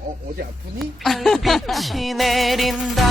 어, 어디 아프니? 빛이 내린다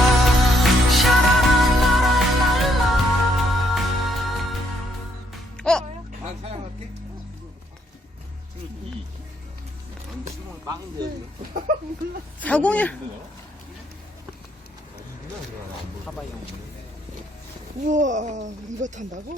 어? 난 사양할게. 사공이 우와 이거 탄다고?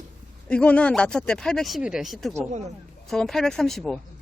이거는 낮췄대 811에 시트고 저거는 저건 835 이게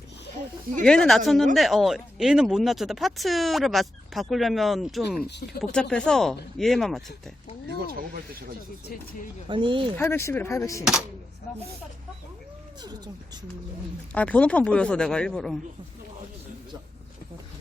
얘는 낮췄는데 어 얘는 못 낮췄대 파츠를 마- 바꾸려면 좀 복잡해서 얘만 맞췄대 이거 작업할 때 제가 있었어요. 거야? 아니 811에 810. 아 번호판 보여서 내가 일부러.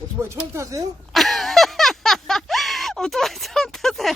오토바이 처음 타세요? 오토바이 처음 타세요.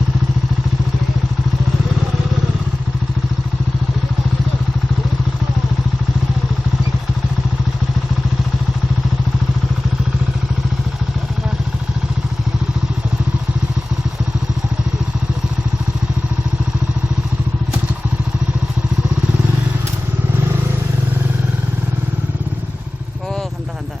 어 간다 간다.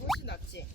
훨씬 낫지?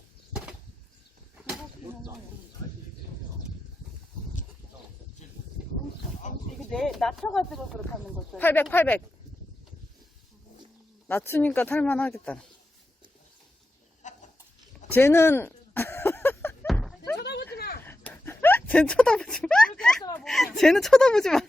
이거 내 낮춰가지고 그렇게 하는 거죠 800 800. 낮추니까 탈만하겠다. 쟤는 쳐다보지 마 쟤는 쳐다보지 마. 쟤는 쳐다보지 마.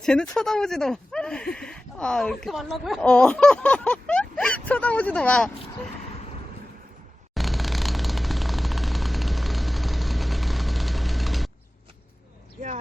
쟤는 쳐다보지도 마. 아, 이렇게. 말라고요? 어. 쳐다보지도 마.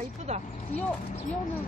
이쁘다. 기어 기어는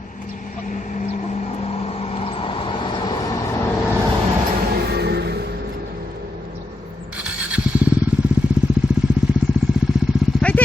파이팅!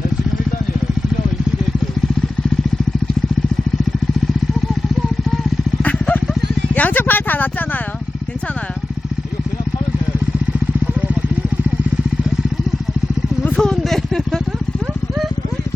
네, 지금 일단이에요. 그냥 이쪽에 있어요. 양쪽 팔 다 났잖아요. 괜찮아요. 이거 그냥 타면 돼요. 가벼워가지고. 무서운데.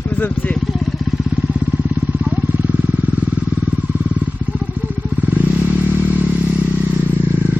무섭지?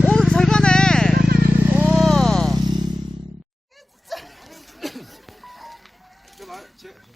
오, 잘 가네. 오.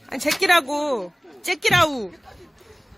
아니 제끼라고 제끼라우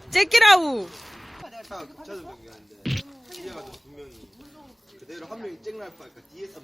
제끼라우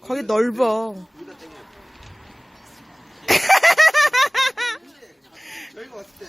거기 넓어 둘다 쨍날 저희가 왔을 때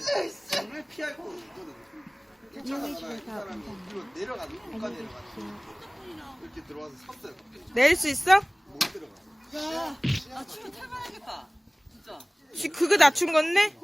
거낼수 있어? 못 들어가 지- 그거 낮춘 건데?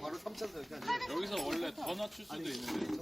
바로 3차선 그냥 여기서 원래 더 낮출 수도 있는데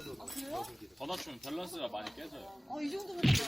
더 낮추면 밸런스가 많이 깨져요. 어, 이 정도면 800.